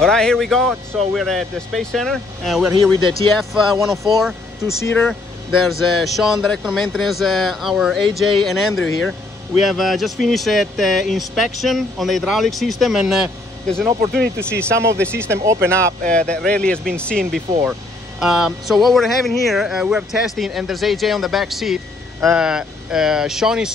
All right, here we go. So we're at the Space Center. and we're here with the TF-104 two-seater. There's uh, Sean, Director of Maintenance, uh, our AJ and Andrew here. We have uh, just finished at uh, inspection on the hydraulic system and uh, there's an opportunity to see some of the system open up uh, that rarely has been seen before. Um, so what we're having here, we're testing and there's AJ on the back seat. Sean is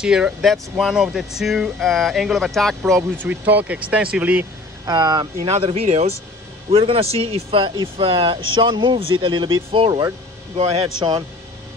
here. That's one of the two angle of attack probes which we talk extensively um, in other videos. We're gonna see if, uh, if uh, Sean moves it a little bit forward. Go ahead, Sean.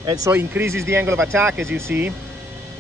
And so increases the angle of attack as you see.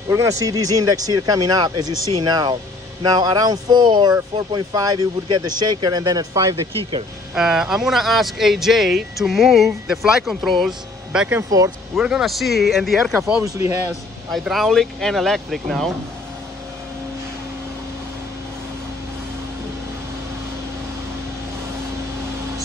We're gonna see this index here coming up as you see now. Now around four, 4.5, you would get the shaker and then at five, the kicker. Uh, I'm gonna ask AJ to move the flight controls back and forth. We're gonna see, and the aircraft obviously has hydraulic and electric now.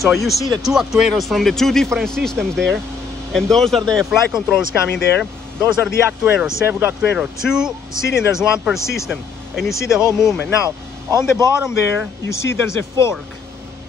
So you see the two actuators from the two different systems there, and those are the flight controls coming there. Those are the actuators, several actuators, two cylinders, one per system, and you see the whole movement. Now, on the bottom there, you see there's a fork.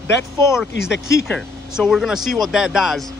That fork is the kicker. So we're gonna see what that does.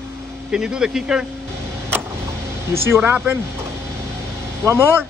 Can you do the kicker? You see what happened? One more.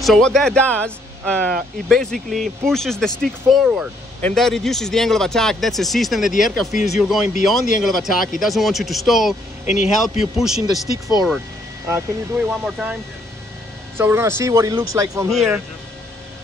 So what that does, uh, it basically pushes the stick forward and that reduces the angle of attack. That's a system that the aircraft feels you're going beyond the angle of attack. It doesn't want you to stall, and it helps you pushing the stick forward. Uh, can you do it one more time? So we're gonna see what it looks like from here.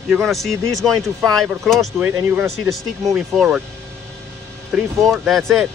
You're gonna see this going to five or close to it, and you're gonna see the stick moving forward. Three, four, that's it.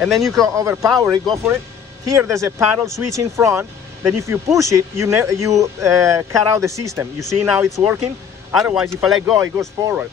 And then you can overpower it, go for it. Here, there's a paddle switch in front that if you push it, you, you uh, cut out the system. You see now it's working? Otherwise, if I let go, it goes forward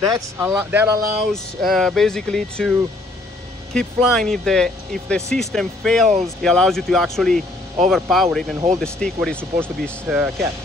that's that allows uh, basically to keep flying if the if the system fails it allows you to actually overpower it and hold the stick where it's supposed to be uh, kept.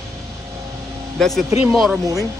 That's the trim motor moving.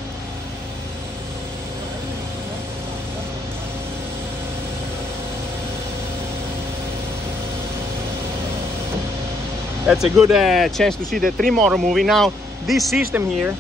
That's a good uh, chance to see the trim motor moving. Now this system here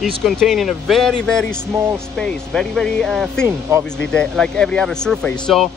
is contained in a very, very small space, very, very uh, thin, obviously, the, like every other surface. So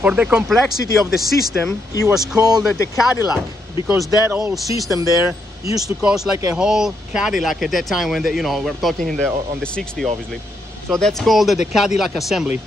for the complexity of the system, it was called the Cadillac because that whole system there used to cost like a whole Cadillac at that time when the, you know, we're talking in the, on the 60, obviously. So that's called the Cadillac assembly.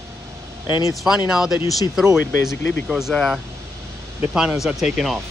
And it's funny now that you see through it basically because uh, the panels are taken off.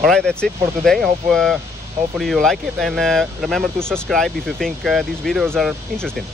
All right, that's it for today. Hope uh, Hopefully you like it and uh, remember to subscribe if you think uh, these videos are interesting.